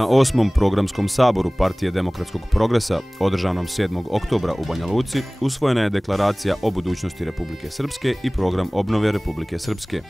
osmom programskom saboru Partije demokratskog progresa, održanom 7. oktobra u Banja Luci, usvojena je deklaracija o budućnosti Republike Srpske i program obnove Republike Srpske.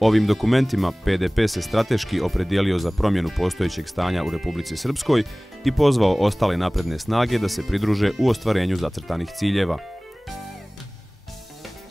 Ovim dokumentima PDP se strateški opredijelio za promjenu postojećeg stanja u Republici Srpskoj i pozvao ostale napredne snage da se pridruže u ostvarenju zacrtanih ciljeva.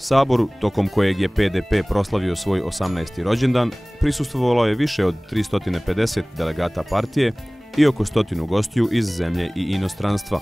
Saboru, tokom kojeg je PDP proslavio svoj 18. rođendan, prisustvovalo je više od 350 delegata partije i oko stotinu gostiju iz zemlje i inostranstva.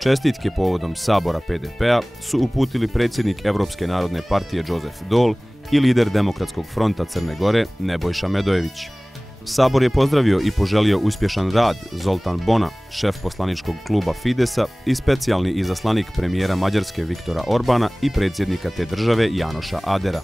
Čestitke povodom Sabora PDP-a su uputili predsjednik Evropske narodne partije Josef Dol i lider Demokratskog fronta Crne Gore Nebojša Medojević. Sabor je pozdravio i poželio uspješan rad Zoltan Bona, šef poslaničkog kluba Fidesa i specijalni izaslanik premijera Mađarske Viktora Orbana i predsjednika te države Janoša Adera.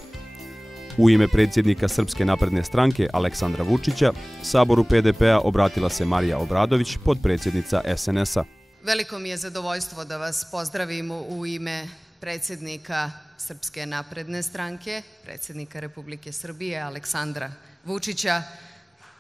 U ime predsjednika Srpske napredne stranke Aleksandra Vučića, Saboru PDP-a obratila se Marija Obradović, podpredsjednica SNS-a. Veliko mi je zadovoljstvo da vas pozdravim u ime predsjednika Srpske napredne stranke, predsjednika Republike Srbije Aleksandra Vučića,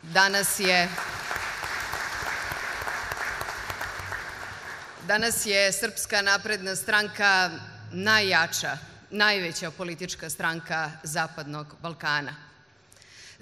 Danas je Danas je Srpska napredna stranka najjača, najveća politička stranka Zapadnog Balkana.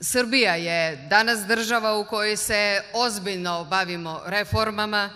Srbija je danas država u kojoj se ozbiljno bavimo reformama,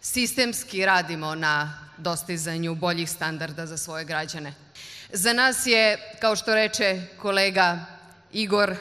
sistemski radimo na dostizanju boljih standarda za svoje građane. Za nas je, kao što reče kolega Igor,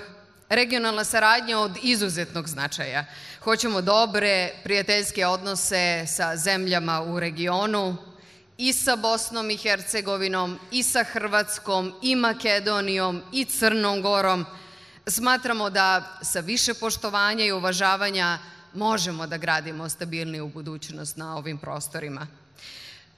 regionalna saradnja od izuzetnog značaja. Hoćemo dobre prijateljske odnose sa zemljama u regionu, i sa Bosnom i Hercegovinom, i sa Hrvatskom, i Makedonijom, i Crnom Gorom. Smatramo da sa više poštovanja i uvažavanja možemo da gradimo stabilniju budućnost na ovim prostorima.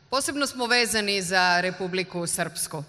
Posebno smo vezani za Republiku Srpsku.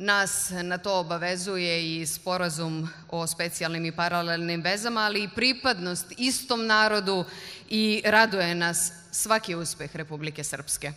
Nas na to obavezuje i sporazum o specijalnim i paralelnim vezama, ali i pripadnost istom narodu i raduje nas svaki uspeh Republike Srpske.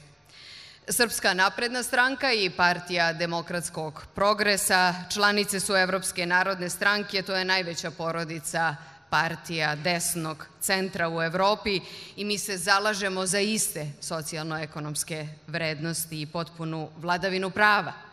Srpska napredna stranka i Partija demokratskog progresa članice su Evropske narodne stranke, to je najveća porodica partija desnog centra u Evropi i mi se zalažemo za iste socijalno-ekonomske vrednosti i potpunu vladavinu prava.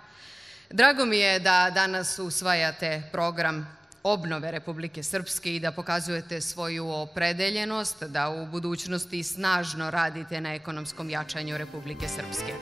Drago mi je da danas usvajate program obnove Republike Srpske i da pokazujete svoju opredeljenost da u budućnosti snažno radite na ekonomskom jačanju Republike Srpske.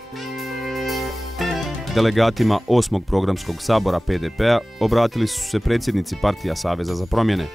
Delegatima osmog programskog sabora PDP-a obratili su se predsjednici Partija Saveza za promjene,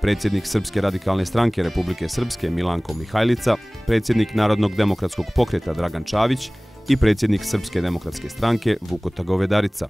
predsjednik Srpske radikalne stranke Republike Srpske Milanko Mihajlica, predsjednik Narodnog demokratskog pokreta Dragan Čavić i predsjednik Srpske demokratske stranke Vukota Govedarica.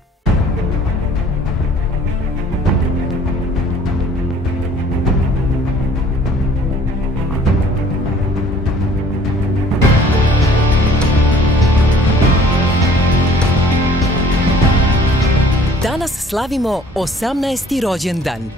Danas slavimo 18. rođendan.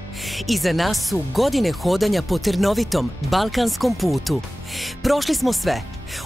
Iza nas su godine hodanja po trnovitom balkanskom putu. Prošli smo sve,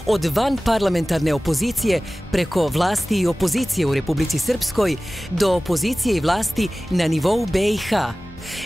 od van parlamentarne opozicije preko vlasti i opozicije u Republici Srpskoj do opozicije i vlasti na nivou BiH.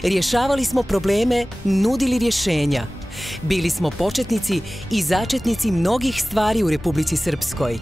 Rješavali smo probleme, nudili rješenja. Bili smo početnici i začetnici mnogih stvari u Republici Srpskoj.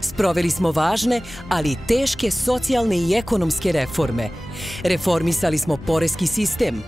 Sproveli smo važne, ali teške socijalne i ekonomske reforme. Reformisali smo porezki sistem.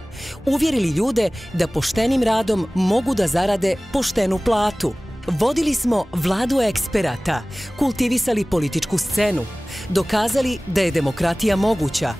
Uvjerili ljude da poštenim radom mogu da zarade poštenu platu. Vodili smo vladu eksperata, kultivisali političku scenu, dokazali da je demokratija moguća.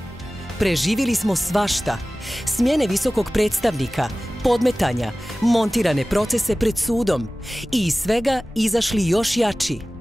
Preživili smo svašta, smjene visokog predstavnika, podmetanja, montirane procese pred sudom i iz svega izašli još jači.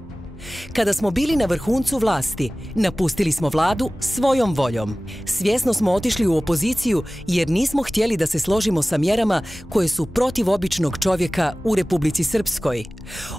Kada smo bili na vrhuncu vlasti, napustili smo vladu svojom voljom. Svjesno smo otišli u opoziciju jer nismo htjeli da se složimo sa mjerama koje su protiv običnog čovjeka u Republici Srpskoj.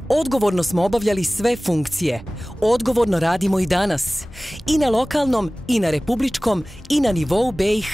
Odgovorno smo obavljali sve funkcije. Odgovorno radimo i danas. I na lokalnom, i na republičkom, i na nivou BiH.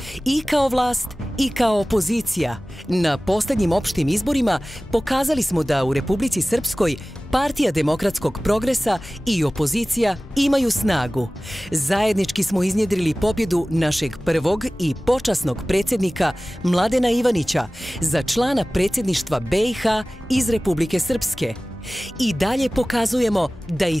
I kao vlast, i kao opozicija. Na posljednjim opštim izborima pokazali smo da u Republici Srpskoj Partija demokratskog progresa i opozicija imaju snagu. Zajednički smo iznjedrili pobjedu našeg prvog i počasnog predsjednika Mladena Ivanića za člana predsjedništva BiH iz Republike Srpske. I dalje pokazujemo da i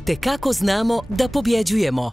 tekako znamo da pobjeđujemo.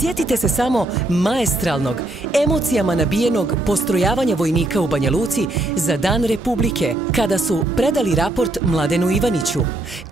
Sjetite se samo maestralnog, emocijama nabijenog postrojavanja vojnika u Banja Luci za Dan Republike, kada su predali raport Mladenu Ivaniću.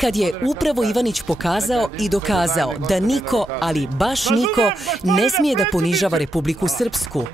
Kad je upravo Ivanić pokazao i dokazao da niko, ali baš niko, ne smije da ponižava Republiku Srpsku.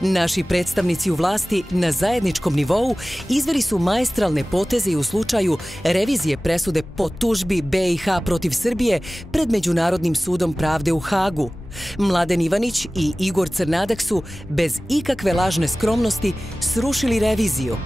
Naši predstavnici u vlasti na zajedničkom nivou izveli su maestralne poteze i u slučaju revizije presude po tužbi BiH protiv Srbije pred Međunarodnim sudom pravde u Hagu. Mladen Ivanić i Igor Crnadak su, bez ikakve lažne skromnosti, srušili reviziju.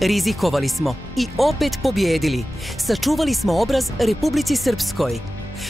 Rizikovali smo i opet pobjedili. Sačuvali smo obraz Republici Srpskoj.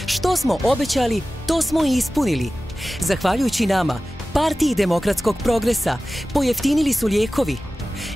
Što smo obećali, to smo i ispunili. Zahvaljujući nama, Partiji demokratskog progresa pojeftinili su lijekovi.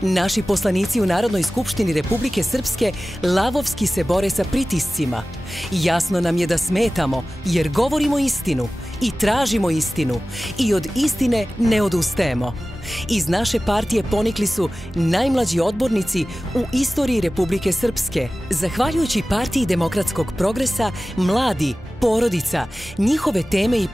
Naši poslanici u Narodnoj skupštini Republike Srpske lavovski se bore sa pritiscima. Jasno nam je da smetamo jer govorimo istinu i tražimo istinu i od istine ne odustajemo. Iz naše partije ponikli su najmlađi odbornici u istoriji Republike Srpske. Zahvaljujući Partiji demokratskog progresa, mladi, porodica, njihove teme i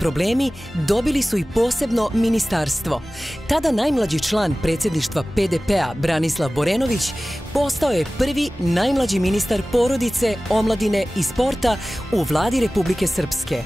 problemi dobili su i posebno ministarstvo. Tada najmlađi član predsjedništva PDP-a Branislav Borenović postao je prvi najmlađi ministar porodice, omladine i sporta u vladi Republike Srpske.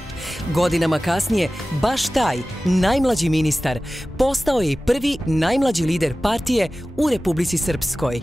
Godinama kasnije, baš taj najmlađi ministar postao je i prvi najmlađi lider partije u Republici Srpskoj.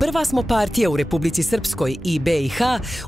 Prva smo partija u Republici Srpskoj i BiH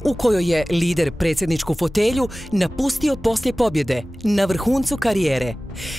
u kojoj je lider predsjedničku fotelju napustio poslje pobjede na vrhuncu karijere.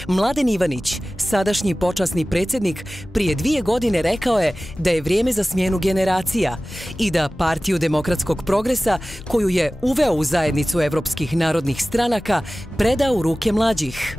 Mladen Ivanić, sadašnji počasni predsjednik, prije dvije godine rekao je da je vrijeme za smjenu generacija i da partiju demokratskog progresa, koju je uveo u zajednicu evropskih narodnih stranaka, preda u ruke mlađih.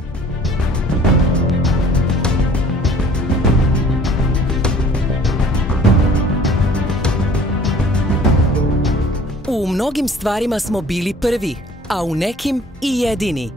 U mnogim stvarima smo bili prvi, a u nekim i jedini.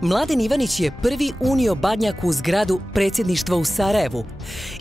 Mladen Ivanić je prvi unio Badnjak u zgradu predsjedništva u Sarajevu.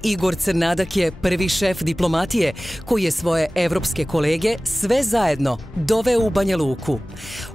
Igor Crnadak je prvi šef diplomatije koji je svoje evropske kolege sve zajedno doveo u Banja Luku.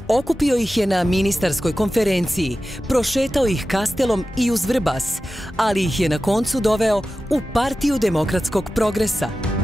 Okupio ih je na ministarskoj konferenciji, prošetao ih kastelom i uz Vrbas, ali ih je na koncu doveo u Partiju demokratskog progresa.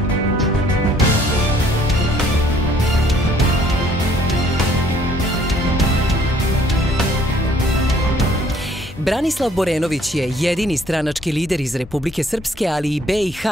Branislav Borenović je jedini stranački lider iz Republike Srpske, ali i BiH,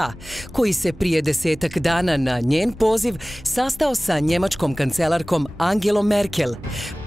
koji se prije desetak dana na njen poziv sastao sa njemačkom kancelarkom Angelom Merkel.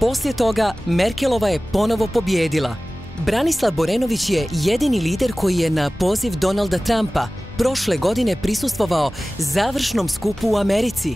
Poslije toga Merkelova je ponovo pobjedila. Branislav Borenović je jedini lider koji je na poziv Donalda Trumpa prošle godine prisustvovao završnom skupu u Americi.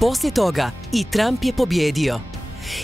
Poslije toga i Trump je pobjedio.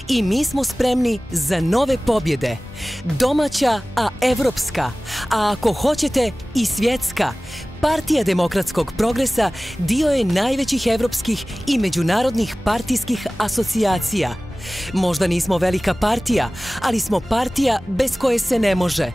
I mi smo spremni za nove pobjede. Domaća, a evropska. A ako hoćete i svjetska. Partija demokratskog progresa dio je najvećih evropskih i međunarodnih partijskih asocijacija. Možda nismo velika partija, ali smo partija bez koje se ne može.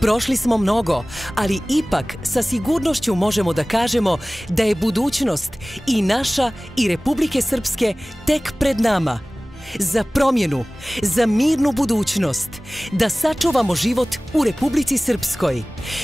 Prošli smo mnogo, ali ipak sa sigurnošću možemo da kažemo da je budućnost i naša i Republike Srpske tek pred nama za promjenu, za mirnu budućnost, da sačuvamo život u Republici Srpskoj.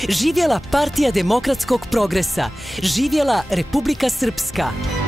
Živjela Partija demokratskog progresa, živjela Republika Srpska.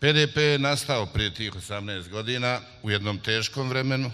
PDP je nastao prije tih 18 godina u jednom teškom vremenu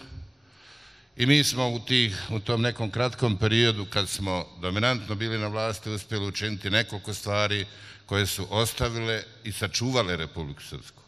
i mi smo u, tih, u tom nekom kratkom periodu kad smo dominantno bili na vlasti uspjeli učiniti nekoliko stvari koje su ostavile i sačuvale Republiku Srpsku.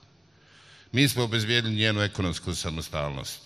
Mi smo obezbijedili njenu ekonomsku samostalnost.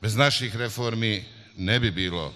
Bez naših reformi ne bi bilo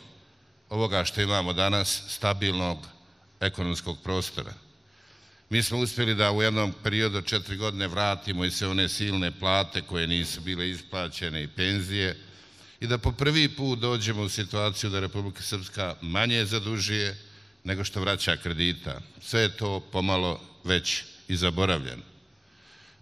ovoga što imamo danas stabilnog ekonomskog prostora. Mi smo uspjeli da u jednom periodu četiri godine vratimo i sve one silne plate koje nisu bile isplaćene i penzije i da po prvi put dođemo u situaciju da Republika Srpska manje zadužuje nego što vraća kredita. Sve je to pomalo već i zaboravljeno.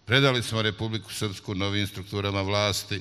Predali smo Republiku Srpsku novim strukturama vlasti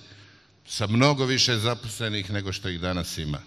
sa mnogo više zaposlenih nego što ih danas ima.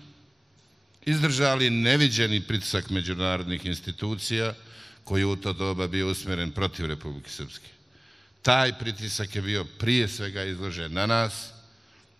Izdržali neviđeni pritisak međunarodnih institucija koji u to doba bio usmjeren protiv Republike Srpske. Taj pritisak je bio prije svega izložen na nas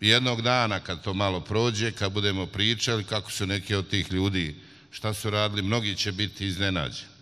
i jednog dana kad to malo prođe, kad budemo pričali kako su neki od tih ljudi, šta su radili, mnogi će biti iznenađeni.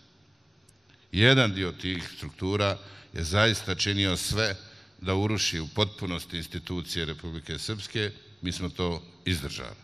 Jedan dio tih struktura je zaista činio sve da uruši u potpunosti institucije Republike Srpske, mi smo to izdržali.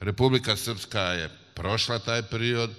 Republika Srpska je prošla taj period,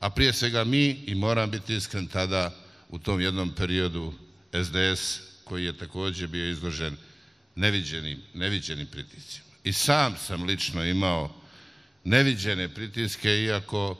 a prije svega mi, i moram biti iskren tada, u tom jednom periodu SDS, koji je također bio izložen neviđenim, neviđenim pritiscima. I sam sam lično imao neviđene pritiske, iako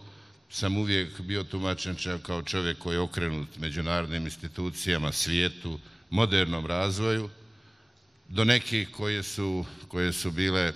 sam uvijek bio tumačen kao čovjek koji je okrenut međunarodnim institucijama, svijetu, modernom razvoju, do nekih koje su, koje su bile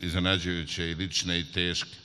iznenađujuće i lične i teške.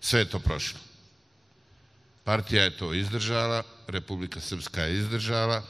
Sve je to prošlo. Partija je to izdržala, Republika Srpska je izdržala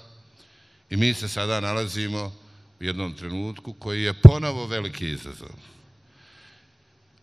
i mi se sada nalazimo u jednom trenutku koji je ponovo veliki izazov.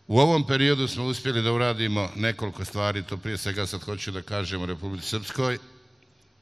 U ovom periodu smo uspjeli da uradimo nekoliko stvari, to prije svega sad hoću da kažem u Republici Srpskoj.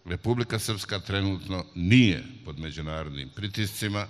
Republika Srpska trenutno nije pod međunarodnim pritiscima,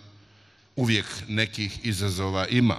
uvijek nekih izazova ima,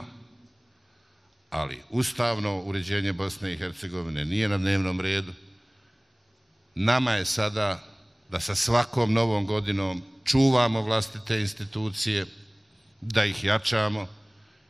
ali ustavno uređenje Bosne i Hercegovine nije na dnevnom redu. Nama je sada da sa svakom novom godinom čuvamo vlastite institucije, da ih jačamo,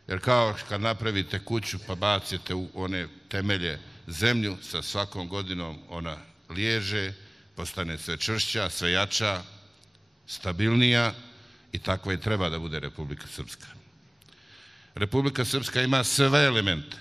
jer kao kad napravite kuću pa bacite u one temelje zemlju, sa svakom godinom ona liježe, postane sve čvršća, sve jača, stabilnija i takva i treba da bude Republika Srpska. Republika Srpska ima sve elemente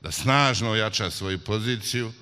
da snažno ojača svoju poziciju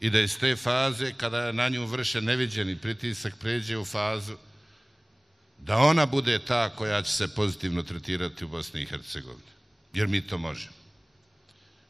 i da iz te faze, kada na nju vrše neviđeni pritisak, pređe u fazu da ona bude ta koja će se pozitivno tretirati u Bosni i Hercegovini. Jer mi to možemo.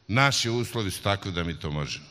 Naši uslovi su takvi da mi to možemo.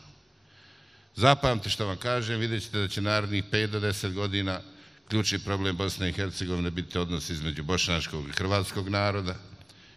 Zapamte što vam kažem, vidjet ćete da će narednih 5 do 10 godina ključni problem Bosne i Hercegovine biti odnos između bošnjačkog i hrvatskog naroda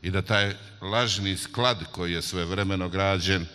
i da taj lažni sklad koji je svoje vremeno građen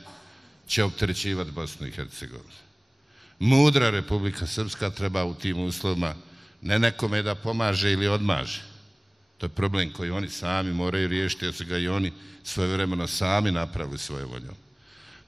će opterećivati Bosnu i Hercegovinu. Mudra Republika Srpska treba u tim uslovima ne nekome da pomaže ili odmaže. To je problem koji oni sami moraju riješiti, jer su ga i oni svoje vremeno sami napravili svoje voljom.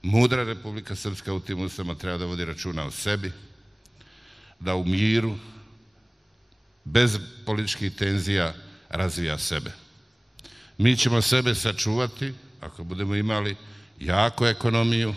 Mudra Republika Srpska u tim uslovima treba da vodi računa o sebi, da u miru, bez političkih tenzija, razvija sebe. Mi ćemo sebe sačuvati ako budemo imali jako ekonomiju,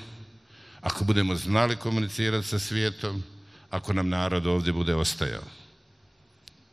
ako budemo znali komunicirati sa svijetom, ako nam narod ovdje bude ostajao.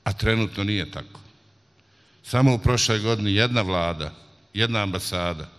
A trenutno nije tako. Samo u prošloj godini jedna vlada, jedna ambasada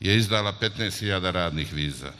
je izdala 15.000 radnih viza.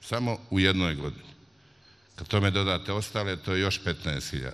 Samo u jednoj godini. Kad tome dodate ostale, to je još 15.000.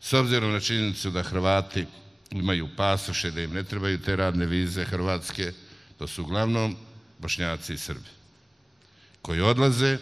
S obzirom na činjenicu da Hrvati imaju pasoše, da im ne trebaju te radne vize Hrvatske, to su uglavnom Bošnjaci i Srbi, koji odlaze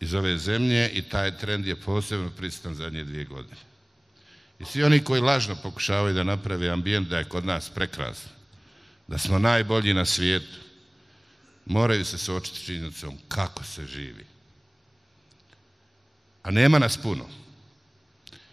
iz ove zemlje i taj trend je posebno pristan zadnje dvije godine. I svi oni koji lažno pokušavaju da naprave ambijent da je kod nas prekrasno, da smo najbolji na svijetu, moraju se suočiti činjenicom kako se živi. A nema nas puno.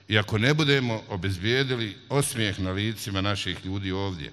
I ako ne budemo obezbijedili osmijeh na licima naših ljudi ovdje,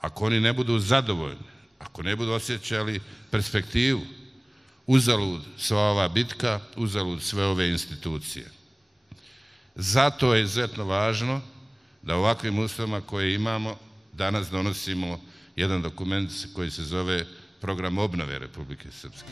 ako oni ne budu zadovoljni, ako ne budu osjećali perspektivu, uzalud sva ova bitka, uzalud sve ove institucije. Zato je izuzetno važno da ovakvim uslovima koje imamo danas donosimo jedan dokument koji se zove Program obnove Republike Srpske.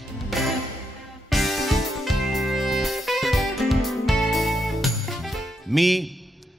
Mi,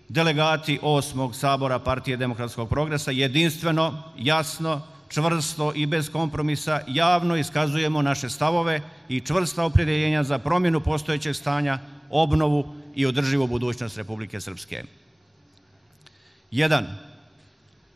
delegati osmog sabora Partije demokratskog progresa, jedinstveno, jasno, čvrsto i bez kompromisa javno iskazujemo naše stavove i čvrsta opredjeljenja za promjenu postojećeg stanja, obnovu i održivu budućnost Republike Srpske. 1.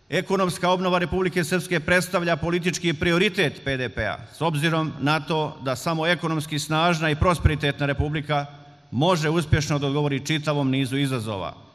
Ekonomska obnova Republike Srpske predstavlja politički prioritet PDP-a, s obzirom na to da samo ekonomski snažna i prosperitetna Republika može uspješno da odgovori čitavom nizu izazova.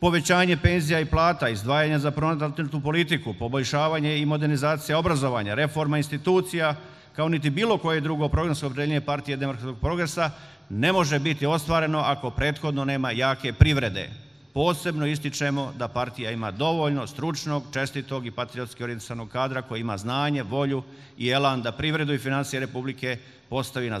Povećanje penzija i plata, izdvajanja za pronatalitetnu politiku, poboljšavanje i modernizacija obrazovanja, reforma institucija, kao niti bilo koje drugo programsko opredeljenje partije demokratskog progresa ne može biti ostvareno ako prethodno nema jake privrede. Posebno ističemo da partija ima dovoljno stručnog, čestitog i patriotski orijentisanog kadra koji ima znanje, volju i elan da privredu i financije Republike postavi na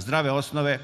zdrave osnove.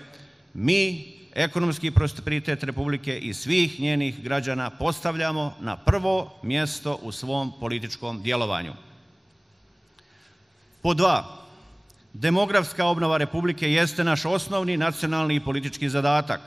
Mi ekonomski prosperitet Republike i svih njenih građana postavljamo na prvo mjesto u svom političkom djelovanju. Po dva, demografska obnova Republike jeste naš osnovni nacionalni i politički zadatak.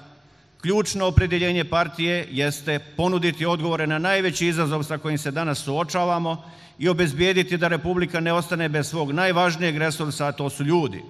Ključno opredjeljenje partije jeste ponuditi odgovore na najveći izazov sa kojim se danas suočavamo i obezbijediti da Republika ne ostane bez svog najvažnijeg resursa, a to su ljudi.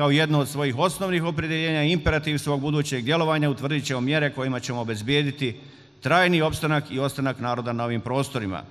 Kao jedno od svojih osnovnih opredjeljenja i imperativ svog budućeg djelovanja utvrdit ćemo mjere kojima ćemo obezbijediti trajni opstanak i ostanak naroda na ovim prostorima.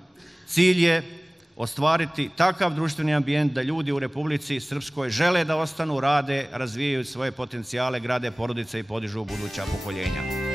Cilj je ostvariti takav društveni ambijent da ljudi u Republici Srpskoj žele da ostanu, rade, razvijaju svoje potencijale, grade porodice i podižu buduća pokoljenja.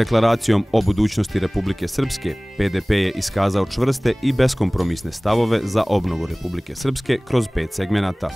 Deklaracijom o budućnosti Republike Srpske, PDP je iskazao čvrste i beskompromisne stavove za obnovu Republike Srpske kroz pet segmenata.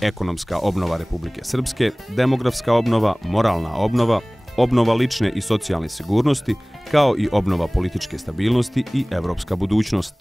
Ekonomska obnova Republike Srpske, demografska obnova, moralna obnova, obnova lične i socijalne sigurnosti, kao i obnova političke stabilnosti i evropska budućnost.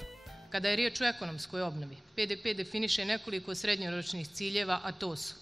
Kada je riječ o ekonomskoj obnovi, PDP definiše nekoliko srednjoročnih ciljeva, a to su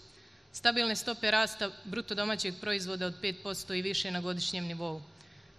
stabilne stope rasta bruto domaćeg proizvoda od 5% i više na godišnjem nivou,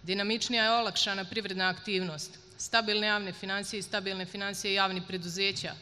dinamičnija je olakšana privredna aktivnost, stabilne javne financije i stabilne financije javnih preduzeća,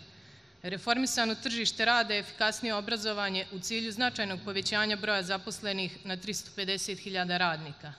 reformisano tržište rada i efikasnije obrazovanje u cilju značajnog povećanja broja zaposlenih na 350.000 radnika,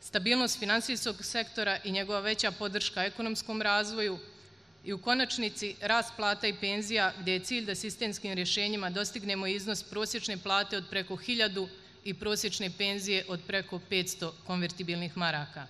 stabilnost finansijskog sektora i njegova veća podrška ekonomskom razvoju i u konačnici rast plata i penzija gdje je cilj da sistemskim rješenjima dostignemo iznos prosječne plate od preko 1000 i prosječne penzije od preko 500 konvertibilnih maraka.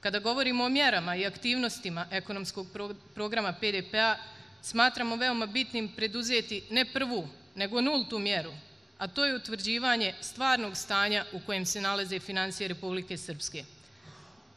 Kada govorimo o mjerama i aktivnostima ekonomskog programa PDP-a, smatramo veoma bitnim preduzeti ne prvu, nego nultu mjeru, a to je utvrđivanje stvarnog stanja u kojem se nalaze financije Republike Srpske.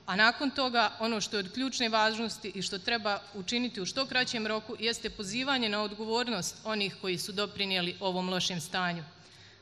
A nakon toga, ono što je od ključne važnosti i što treba učiniti u što kraćem roku, jeste pozivanje na odgovornost onih koji su doprinijeli ovom lošem stanju.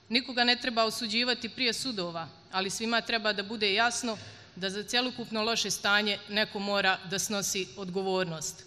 Nikoga ne treba osuđivati prije sudova, ali svima treba da bude jasno da za celokupno loše stanje neko mora da snosi odgovornost.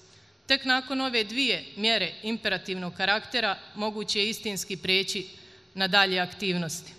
Tek nakon ove dvije mjere imperativnog karaktera moguće je istinski preći na dalje aktivnosti.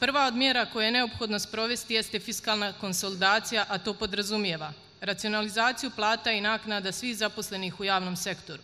Prva od mjera koje je neophodno sprovesti jeste fiskalna konsolidacija, a to podrazumijeva racionalizaciju plata i naknada svih zaposlenih u javnom sektoru,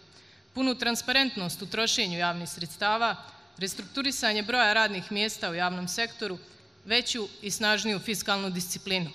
punu transparentnost u trošenju javnih sredstava, restrukturisanje broja radnih mjesta u javnom sektoru, veću i snažniju fiskalnu disciplinu.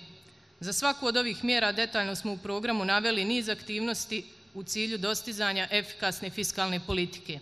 Za svaku od ovih mjera detaljno smo u programu naveli niz aktivnosti u cilju dostizanja efikasne fiskalne politike.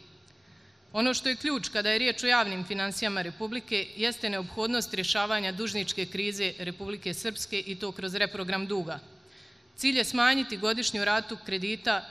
Ono što je ključ kada je riječ o javnim financijama Republike jeste neophodnost rješavanja dužničke krize Republike Srpske i to kroz reprogram duga. Cilj je smanjiti godišnju ratu kredita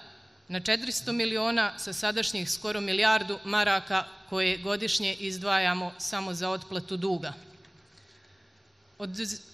na 400 miliona sa sadašnjih skoro milijardu maraka koje godišnje izdvajamo samo za otplatu duga.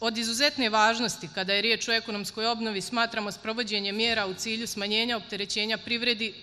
Od izuzetne važnosti kada je riječ o ekonomskoj obnovi smatramo sprovođenje mjera u cilju smanjenja opterećenja privredi.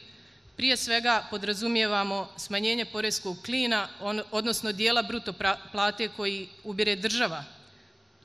Prije svega podrazumijevamo smanjenje poreskog klina, odnosno dijela bruto plate koji ubire država,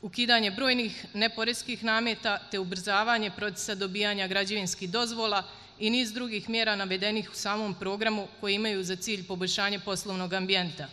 ukidanje brojnih neporeskih nameta te ubrzavanje procesa dobijanja građevinskih dozvola i niz drugih mjera navedenih u samom programu koji imaju za cilj poboljšanje poslovnog ambijenta.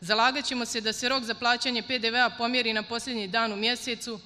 Zalagat ćemo se da se rok za plaćanje PDV-a pomjeri na posljednji dan u mjesecu,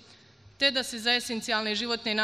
te da se za esencijalne životne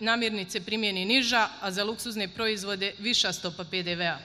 namirnice primjeni niža, a za luksuzne proizvode viša stopa PDV-a.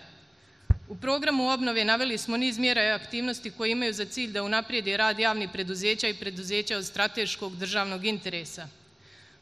U programu obnove naveli smo niz mjera i aktivnosti koje imaju za cilj da unaprijedi rad javnih preduzeća i preduzeća od strateškog državnog interesa.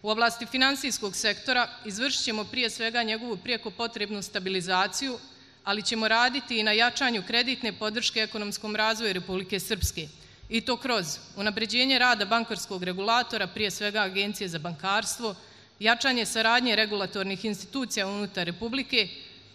U oblasti finansijskog sektora izvršit ćemo prije svega njegovu prijeko potrebnu stabilizaciju, ali ćemo raditi i na jačanju kreditne podrške ekonomskom razvoju Republike Srpske i to kroz unapređenje rada bankarskog regulatora, prije svega Agencije za bankarstvo, jačanje saradnje regulatornih institucija unutar Republike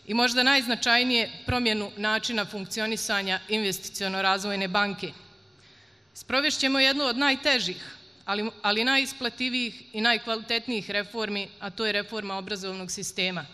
i možda najznačajnije promjenu načina funkcionisanja investiciono-razvojne banke. Sprovešćemo jednu od najtežih, ali, ali najisplativijih i najkvalitetnijih reformi, a to je reforma obrazovnog sistema.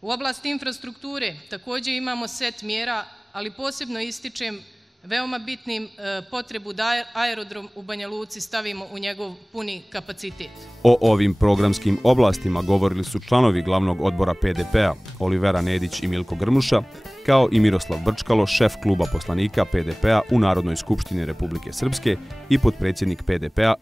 U oblasti infrastrukture također imamo set mjera, ali posebno ističem veoma bitnim e, potrebu da aerodrom u Banja Luci stavimo u njegov puni kapacitet. O ovim programskim oblastima govorili su članovi glavnog odbora PDP-a Olivera Nedić i Milko Grmuša, kao i Miroslav Brčkalo, šef kluba poslanika PDP-a u Narodnoj skupštini Republike Srpske i podpredsjednik PDP-a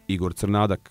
Igor Crnadak.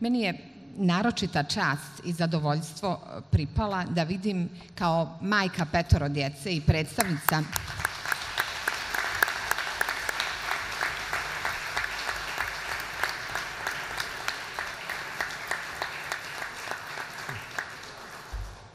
Meni je naročita čast i zadovoljstvo pripala da vidim kao majka petoro djece i predstavnica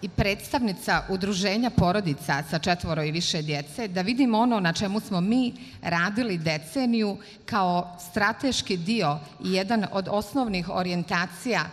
i predstavnica udruženja porodica sa četvoro i više djece, da vidimo ono na čemu smo mi radili deceniju kao strateški dio i jedan od osnovnih orijentacija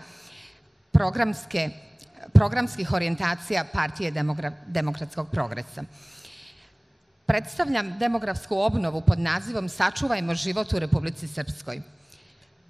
programske, programskih orijentacija Partije demokratskog progresa. Predstavljam demografsku obnovu pod nazivom Sačuvajmo život u Republici Srpskoj.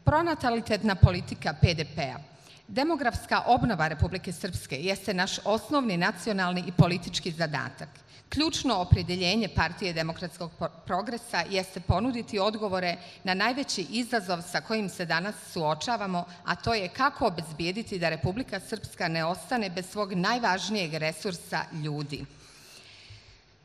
Pronatalitetna politika PDP-a Demografska obnova Republike Srpske jeste naš osnovni nacionalni i politički zadatak. Ključno opredeljenje Partije demokratskog progresa jeste ponuditi odgovore na najveći izazov sa kojim se danas suočavamo, a to je kako obezbijediti da Republika Srpska ne ostane bez svog najvažnijeg resursa ljudi.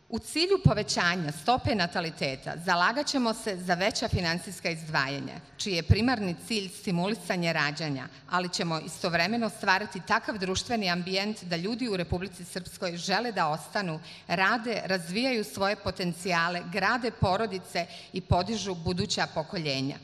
U cilju povećanja stope nataliteta zalagat ćemo se za veća finansijska izdvajanja, čiji je primarni cilj stimulisanje rađanja, ali ćemo istovremeno stvarati takav društveni ambijent da ljudi u Republici Srpskoj žele da ostanu, rade, razvijaju svoje potencijale, grade porodice i podižu buduća pokoljenja.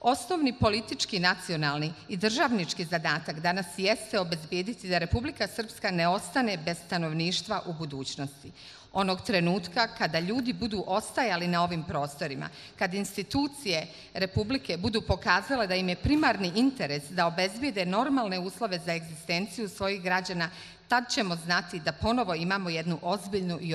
Osnovni politički, nacionalni i državnički zadatak danas jeste obezbijediti da Republika Srpska ne ostane bez stanovništva u budućnosti onog trenutka kada ljudi budu ostajali na ovim prostorima, kad institucije Republike budu pokazale da im je primarni interes da obezbijede normalne uslove za egzistenciju svojih građana, tad ćemo znati da ponovo imamo jednu ozbiljnu i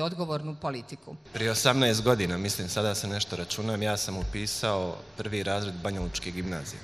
odgovornu politiku. Prije 18 godina, mislim, sada se nešto računam, ja sam upisao prvi razred Banja Lučke gimnazije.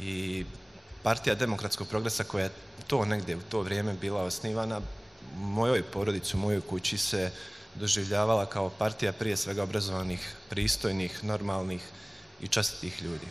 I Partija demokratskog progresa koja je to negdje u to vrijeme bila osnivana, mojoj porodici, u mojoj kući se doživljavala kao partija prije svega obrazovanih, pristojnih, normalnih i častitih ljudi.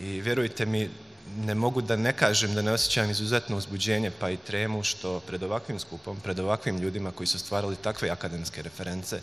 I vjerujte mi, ne mogu da ne kažem da ne osjećam izuzetno uzbuđenje pa i tremu što pred ovakvim skupom, pred ovakvim ljudima koji su stvarali takve akademske reference,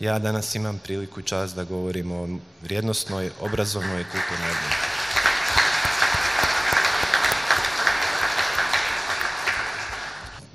ja danas imam priliku i čast da govorim o vrijednostnoj, obrazovnoj i kulturnoj obnovi.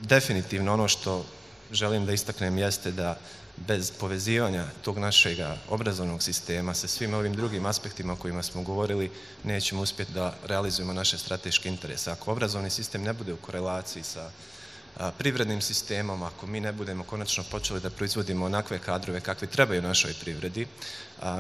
Definitivno ono što želim da istaknem jeste da bez povezivanja tog našeg obrazovnog sistema sa svim ovim drugim aspektima o kojima smo govorili, nećemo uspjeti da realizujemo naše strateške interese. Ako obrazovni sistem ne bude u korelaciji sa privrednim sistemom, ako mi ne budemo konačno počeli da proizvodimo onakve kadrove kakve trebaju našoj privredi,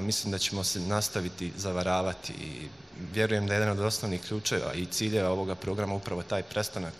mislim da ćemo se nastaviti zavaravati i vjerujem da je jedan od osnovnih ključeva i ciljeva ovoga programa upravo taj prestanak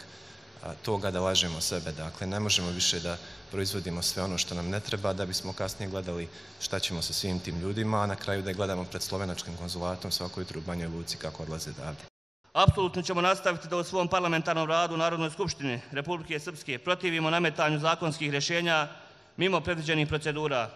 toga da lažemo sebe. Dakle, ne možemo više da proizvodimo sve ono što nam ne treba da bismo kasnije gledali šta ćemo sa svim tim ljudima, a na kraju da gledamo pred slovenačkim konzulatom svako jutro u Banjoj Luci kako odlaze davde. Apsolutno ćemo nastaviti da u svom parlamentarnom radu Narodnoj skupštini Republike Srpske protivimo nametanju zakonskih rješenja mimo predviđenih procedura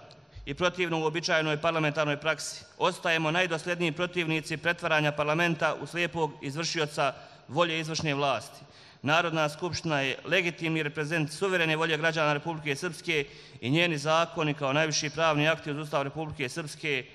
i protivno u običajnoj parlamentarnoj praksi. Ostajemo najdosljedniji protivnici pretvaranja parlamenta u slijepog izvršioca volje izvršne vlasti. Narodna skupština je legitimni reprezent suverene volje građana Republike Srpske i njeni zakoni kao najviši pravni akti od Ustava Republike Srpske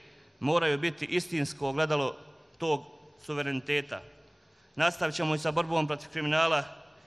moraju biti istinsko ogledalo tog suvereniteta. Nastavit ćemo i sa borbom protiv kriminala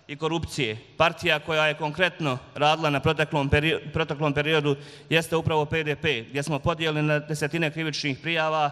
i korupcije. Partija koja je konkretno radila na proteklom, proteklom periodu jeste upravo PDP, gdje smo podijelili na desetine krivičnih prijava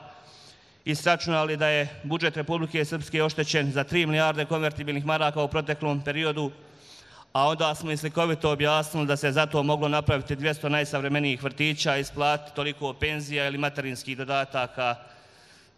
i sračunali da je budžet Republike Srpske oštećen za 3 milijarde konvertibilnih maraka u proteklom periodu, a onda smo i slikovito objasnili da se zato moglo napraviti 200 najsavremenijih vrtića, isplatiti toliko penzija ili materinskih dodataka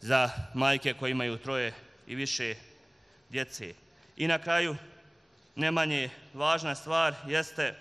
za majke koje imaju troje i više djece. I na kraju, ne manje važna stvar jeste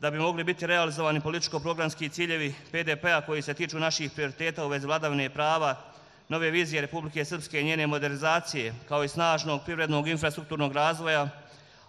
da bi mogli biti realizovani političko-programski ciljevi PDP-a koji se tiču naših prioriteta u vezi vladavine prava, nove vizije Republike Srpske i njene modernizacije, kao i snažnog privrednog infrastrukturnog razvoja,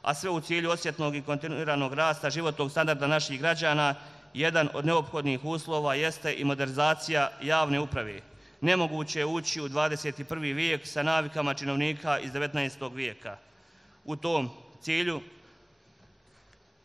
a sve u cilju osjetnog i kontinuiranog rasta životnog standarda naših građana, jedan od neophodnih uslova jeste i modernizacija javne uprave. Nemoguće je ući u 21. vijek sa navikama činovnika iz 19. vijeka. U tom cilju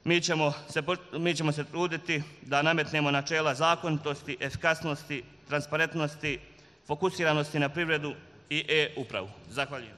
mi ćemo se, mi ćemo se truditi da nametnemo načela zakonitosti, efikasnosti, transparentnosti, fokusiranosti na privredu i e-upravu. Zahvaljujem.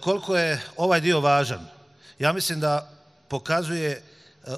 Koliko je ovaj dio važan? Ja mislim da pokazuje e,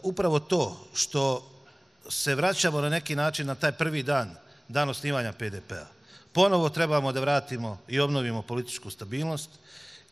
upravo to što se vraćamo na neki način na taj prvi dan, dan osnivanja PDP-a. Ponovo trebamo da vratimo i obnovimo političku stabilnost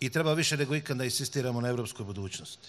i treba više nego ikada da insistiramo na evropskoj budućnosti.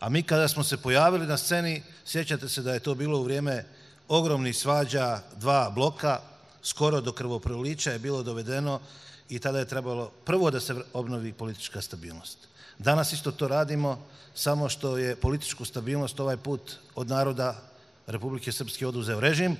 A mi kada smo se pojavili na sceni, sjećate se da je to bilo u vrijeme ogromnih svađa, dva bloka, skoro do krvoprolića je bilo dovedeno i tada je trebalo prvo da se obnovi politička stabilnost. Danas isto to radimo, samo što je političku stabilnost ovaj put od naroda Republike Srpske oduzeo režim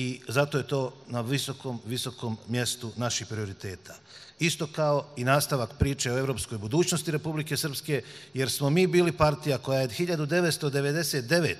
i zato je to na visokom, visokom mjestu naših prioriteta. Isto kao i nastavak priče o evropskoj budućnosti Republike Srpske, jer smo mi bili partija koja je 1999.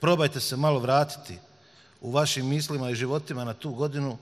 Probajte se malo vratiti u vašim mislima i životima na tu godinu,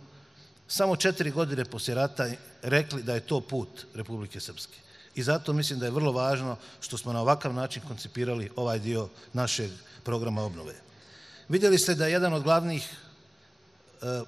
samo četiri godine poslije rata rekli da je to put Republike Srpske. I zato mislim da je vrlo važno što smo na ovakav način koncipirali ovaj dio našeg programa obnove. Vidjeli ste da je jedan od glavnih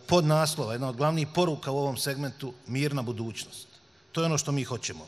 podnaslova, jedna od glavnih poruka u ovom segmentu mirna budućnost. To je ono što mi hoćemo.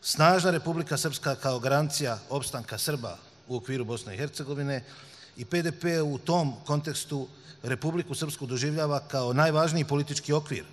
Snažna Republika Srpska kao garancija opstanka Srba u okviru Bosne i Hercegovine i PDP u tom kontekstu Republiku Srpsku doživljava kao najvažniji politički okvir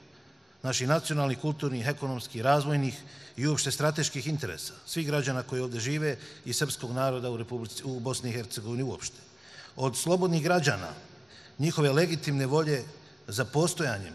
naših nacionalnih, kulturnih, ekonomskih, razvojnih i uopšte strateških interesa svih građana koji ovde žive i srpskog naroda u, Republici, u Bosni i Hercegovini uopšte. Od slobodnih građana, njihove legitimne volje za postojanjem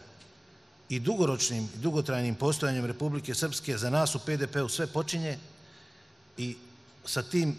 i dugoročnim i dugotrajnim postojanjem Republike Srpske za nas u PDP-u sve počinje i sa tim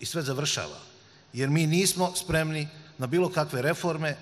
i sve završava. Jer mi nismo spremni na bilo kakve reforme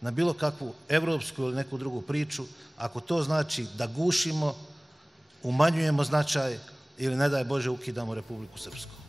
na bilo kakvu evropsku ili neku drugu priču, ako to znači da gušimo, umanjujemo značaj ili ne daj Bože ukidamo Republiku Srpsku.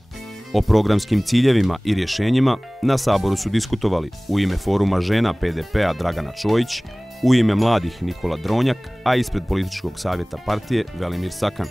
O programskim ciljevima i rješenjima na Saboru su diskutovali u ime foruma žena PDP-a Dragana Čojić, u ime mladih Nikola Dronjak, a ispred političkog savjeta partije Velimir Sakan.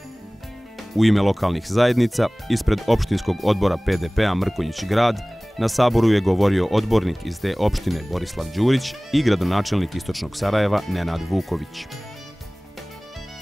U ime lokalnih zajednica, ispred opštinskog odbora PDP-a Mrkonjić grad, Na saboru je govorio odbornik iz te opštine Borislav Đurić i gradonačelnik Istočnog Sarajeva Nenad Vuković.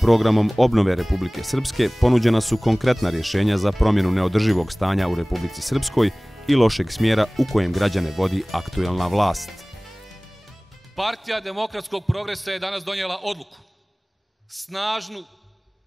Programom obnove Republike Srpske ponuđena su konkretna rješenja za promjenu neodrživog stanja u Republici Srpskoj i lošeg smjera u kojem građane vodi aktuelna vlast. Partija demokratskog progresa je danas donijela odluku. Snažnu,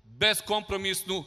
beskompromisnu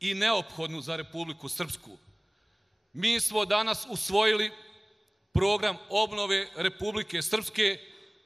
i neophodnu za Republiku Srpsku – Mi smo danas usvojili program obnove Republike Srpske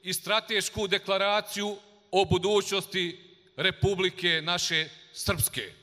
i stratešku deklaraciju o budućnosti Republike naše Srpske.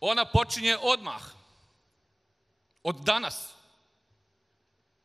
Ona počinje odmah, od danas.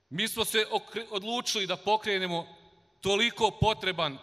Mi smo se odlučili da pokrenemo toliko potreban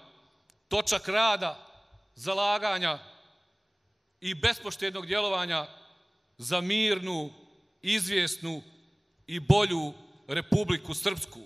točak rada, zalaganja, i bespoštednog djelovanja za mirnu, izvjesnu i bolju Republiku Srpsku.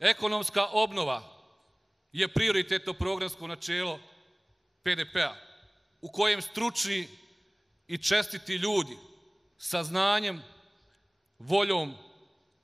Ekonomska obnova je prioritetno programsko načelo PDP-a, u kojem stručni i čestiti ljudi sa znanjem, voljom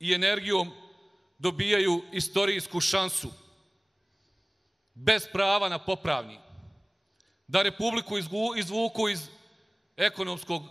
i energijom dobijaju istorijsku šansu bez prava na popravni, da Republiku izvuku iz ekonomskog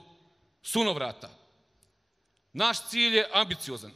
sunovrata. Naš cilj je ambiciozan,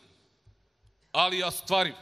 ali ostvariv.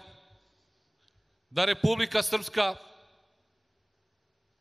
Da Republika Srpska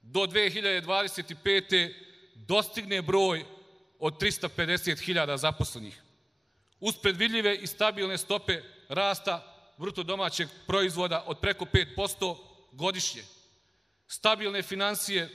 do 2025. dostigne broj od 350.000 zaposlenih. Uz predvidljive i stabilne stope rasta bruto domaćeg proizvoda od preko 5% godišnje, stabilne financije,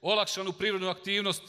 olakšanu privrednu aktivnost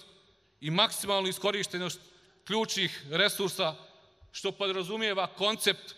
i maksimalnu iskorištenost ključnih resursa, što podrazumijeva koncept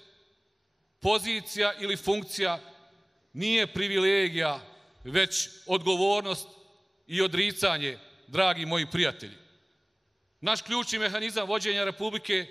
pozicija ili funkcija nije privilegija, već odgovornost i odricanje, dragi moji prijatelji. Naš ključni mehanizam vođenja Republike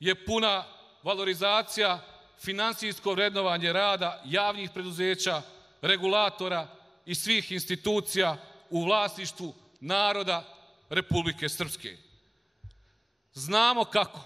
je puna valorizacija, finansijsko vrednovanje rada javnih preduzeća, regulatora i svih institucija u vlasništvu naroda Republike Srpske. Znamo kako.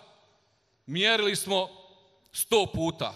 Mjerili smo sto puta.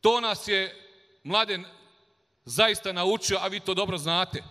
To nas je Mladen zaista naučio, a vi to dobro znate,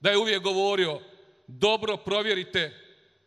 da je uvijek govorio dobro provjerite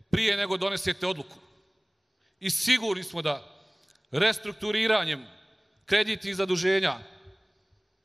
prije nego donesete odluku. I sigurni smo da restrukturiranjem kreditnih zaduženja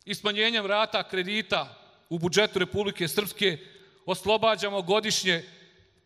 i smanjenjem rata kredita u budžetu Republike Srpske oslobađamo godišnje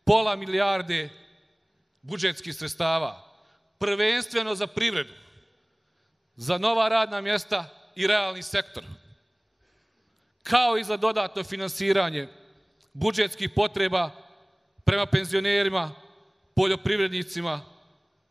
pola milijarde budžetskih sredstava, prvenstveno za privredu, za nova radna mjesta i realni sektor, kao i za dodatno finansiranje budžetskih potreba prema penzionerima, poljoprivrednicima,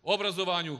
obrazovanju,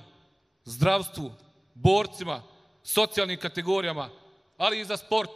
zdravstvu, borcima, socijalnim kategorijama, ali i za sport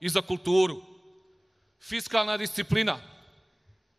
i za kulturu. Fiskalna disciplina,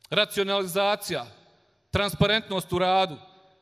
racionalizacija, transparentnost u radu,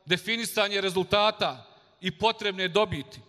definisanje rezultata i potrebne dobiti,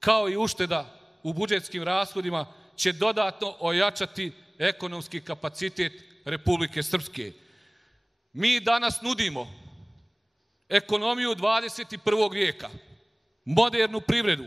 kao i ušteda u budžetskim rashodima, će dodatno ojačati ekonomski kapacitet Republike Srpske. Mi danas nudimo ekonomiju 21. vijeka, modernu privredu,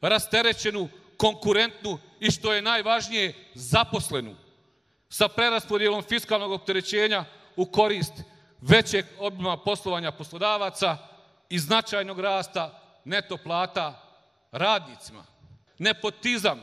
rasterećenu, konkurentnu i što je najvažnije zaposlenu sa preraspodjelom fiskalnog opterećenja u korist većeg obima poslovanja poslodavaca i značajnog rasta neto plata radnicima. Nepotizam,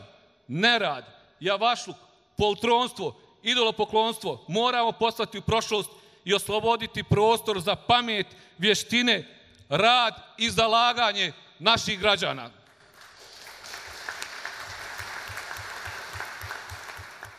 nerad, javašluk, poltronstvo, idolopoklonstvo moramo poslati u prošlost i osloboditi prostor za pamet, vještine, rad i zalaganje naših građana.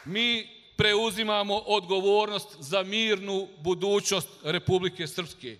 Mi preuzimamo odgovornost za mirnu budućnost Republike Srpske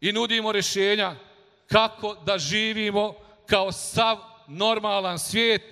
i nudimo rješenja kako da živimo kao sav normalan svijet,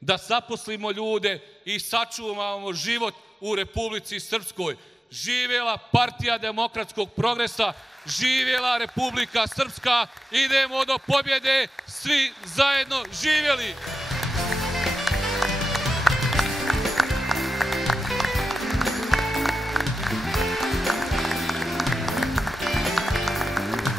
da zaposlimo ljude i sačuvamo život u Republici Srpskoj. Živjela partija demokratskog progresa, živjela Republika Srpska, idemo do pobjede, svi zajedno živjeli!